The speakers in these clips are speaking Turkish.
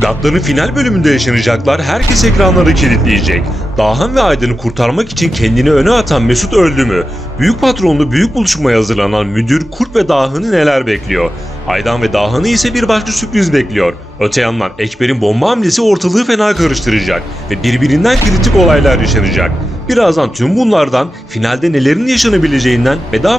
Gatların final bölümünde yaşanacaklar herkes ekranları kilitleyecek. Dahan ve Aydın'ı kurtarmak için kendini öne atan Mesut öldü mü? Büyük patronlu büyük buluşmaya hazırlanan müdür Kurt ve Dahan'ı neler bekliyor? Aydan ve Dahan'ı ise bir başka sürpriz bekliyor. Öte yandan Ekber'in bomba hamlesi ortalığı fena karıştıracak ve birbirinden kritik olaylar yaşanacak. Birazdan tüm bunlardan finalde nelerin yaşanabileceğinden ve daha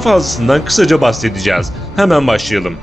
fazlasından kısaca bahsedeceğiz. Hemen başlayalım.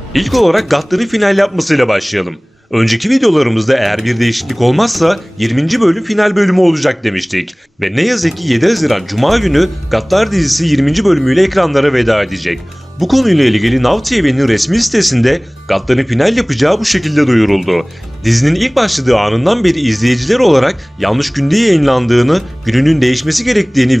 İlk olarak Gattar'ın final yapmasıyla başlayalım. Önceki videolarımızda eğer bir değişiklik olmazsa 20. bölüm final bölümü olacak demiştik. Ve ne yazık ki 7 Haziran Cuma günü Gattar dizisi 20. bölümüyle ekranlara veda edecek. Bu konuyla ilgili Now TV'nin resmi sitesinde Gattar'ın final yapacağı bu şekilde duyuruldu. Dizinin ilk başladığı anından beri izleyiciler olarak yanlış günde yayınlandığını, gününün değişmesi gerektiğini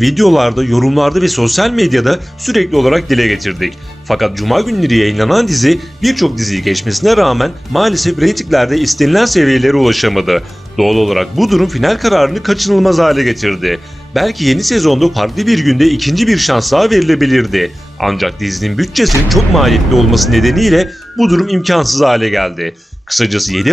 videolarda, yorumlarda ve sosyal medyada sürekli olarak dile getirdik. Fakat cuma günleri yayınlanan dizi birçok diziyi geçmesine rağmen maalesef reytinglerde istenilen seviyelere ulaşamadı. Doğal olarak bu durum final kararını kaçınılmaz hale getirdi. Belki yeni sezonda farklı bir günde ikinci bir şans daha verilebilirdi. Ancak dizinin bütçesinin çok maliyetli olması nedeniyle bu durum imkansız hale geldi. Kısacası 7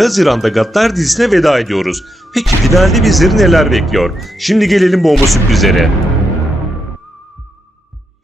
Haziran'da Gattar dizisine veda ediyoruz. Peki finalde bizleri neler bekliyor? Şimdi gelelim bomba sürprizlere.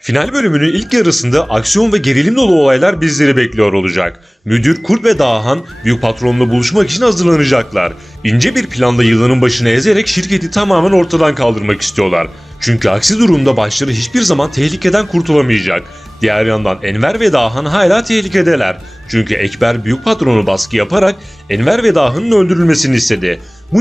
Final bölümünün ilk yarısında aksiyon ve gerilim dolu olaylar bizleri bekliyor olacak. Müdür, Kurt ve Dahan büyük patronla buluşmak için hazırlanacaklar. İnce bir planla yılanın başını ezerek şirketi tamamen ortadan kaldırmak istiyorlar. Çünkü aksi durumda başları hiçbir zaman tehlikeden kurtulamayacak. Diğer yandan Enver ve Dahan hala tehlikedeler. Çünkü Ekber büyük patronu baskı yaparak Enver ve Dahan'ın öldürülmesini istedi. Bu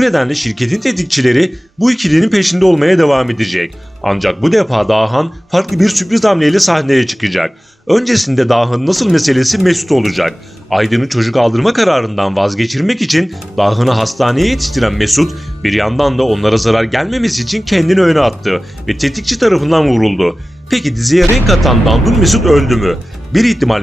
nedenle şirketin tetikçileri bu ikilinin peşinde olmaya devam edecek. Ancak bu defa Dahan farklı bir sürpriz hamleyle sahneye çıkacak. Öncesinde Dahan nasıl meselesi Mesut olacak. Aydın'ı çocuk aldırma kararından vazgeçirmek için Dahan'ı hastaneye yetiştiren Mesut bir yandan da onlara zarar gelmemesi için kendini öne attı ve tetikçi tarafından vuruldu. Peki diziye renk atan Dandun Mesut öldü mü? Bir ihtimal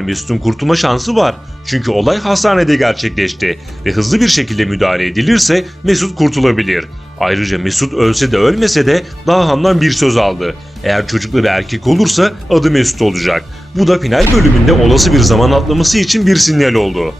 Mesut'un kurtulma şansı var. Çünkü olay hastanede gerçekleşti ve hızlı bir şekilde müdahale edilirse Mesut kurtulabilir. Ayrıca Mesut ölse de ölmese de Dahan'dan bir söz aldı. Eğer çocuklu bir erkek olursa adı Mesut olacak. Bu da final bölümünde olası bir zaman atlaması için bir sinyal oldu.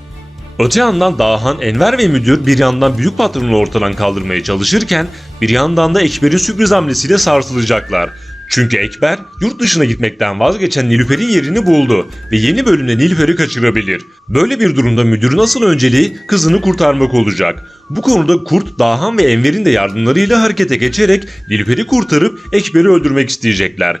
Öte yandan Dahan, Enver ve müdür bir yandan büyük patronu ortadan kaldırmaya çalışırken bir yandan da Ekber'in sürpriz hamlesiyle sarsılacaklar. Çünkü Ekber yurt dışına gitmekten vazgeçen Nilüfer'in yerini buldu ve yeni bölümde Nilüfer'i kaçırabilir. Böyle bir durumda müdürün asıl önceliği kızını kurtarmak olacak. Bu konuda Kurt, Dahan ve Enver'in de yardımlarıyla harekete geçerek Nilüfer'i kurtarıp Ekber'i öldürmek isteyecekler.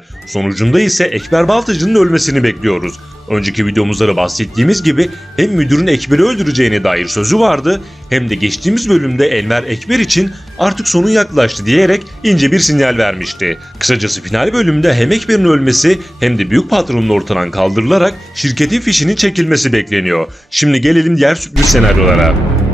Sonucunda ise Ekber Baltacı'nın ölmesini bekliyoruz. Önceki videomuzda da bahsettiğimiz gibi hem müdürün Ekber'i öldüreceğine dair sözü vardı hem de geçtiğimiz bölümde Enver Ekber için artık sonun yaklaştı diyerek ince bir sinyal vermişti. Kısacası final bölümünde hem Ekber'in ölmesi hem de büyük patronun ortadan kaldırılarak şirketin fişinin çekilmesi bekleniyor. Şimdi gelelim diğer sürpriz senaryolara.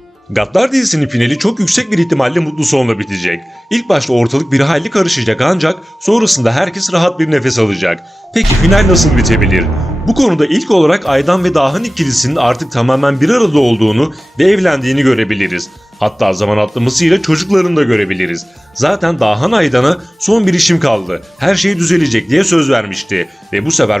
Gaddar dizisinin finali çok yüksek bir ihtimalle mutlu sonla bitecek. İlk başta ortalık bir hayli karışacak ancak sonrasında herkes rahat bir nefes alacak. Peki final nasıl bitebilir? Bu konuda ilk olarak Aydan ve Dahan ikilisinin artık tamamen bir arada olduğunu ve evlendiğini görebiliriz. Hatta zaman atlamasıyla çocuklarını da görebiliriz. Zaten Dahan Aydan'a son bir işim kaldı. Her şey düzelecek diye söz vermişti ve bu sefer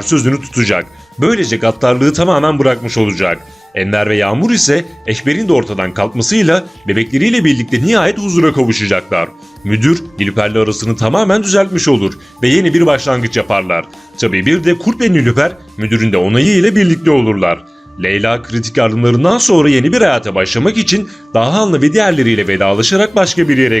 sözünü tutacak. Böylece gaddarlığı tamamen bırakmış olacak. Enver ve Yağmur ise Ekber'in de ortadan kalkmasıyla bebekleriyle birlikte nihayet huzura kavuşacaklar. Müdür Nilüfer'le arasını tamamen düzeltmiş olur ve yeni bir başlangıç yaparlar. Tabii bir de Kurt ve Nilüfer müdürün de onayı ile birlikte olurlar. Leyla kritik yardımlarından sonra yeni bir hayata başlamak için Dahan'la ve diğerleriyle vedalaşarak başka bir yere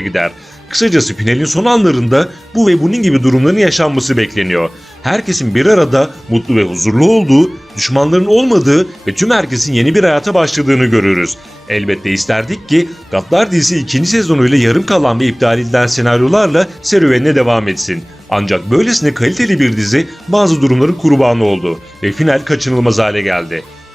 gider. Kısacası finalin son anlarında bu ve bunun gibi durumların yaşanması bekleniyor. Herkesin bir arada mutlu ve huzurlu olduğu, düşmanların olmadığı ve tüm herkesin yeni bir hayata başladığını görürüz. Elbette isterdik ki Gaddar dizisi ikinci sezonuyla yarım kalan ve iptal edilen senaryolarla serüvenine devam etsin. Ancak böylesine kaliteli bir dizi bazı durumların kurbanı oldu ve final kaçınılmaz hale geldi.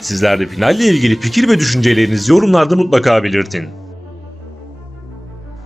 Sizler de finalle ilgili fikir ve düşüncelerinizi yorumlarda mutlaka belirtin.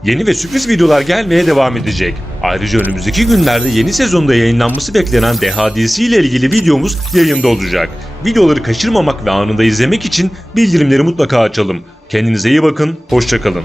Yeni ve sürpriz videolar gelmeye devam edecek. Ayrıca önümüzdeki günlerde yeni sezonda yayınlanması beklenen Deha dizisi ile ilgili videomuz yayında olacak. Videoları kaçırmamak ve anında izlemek için bildirimleri mutlaka açalım. Kendinize iyi bakın, hoşçakalın.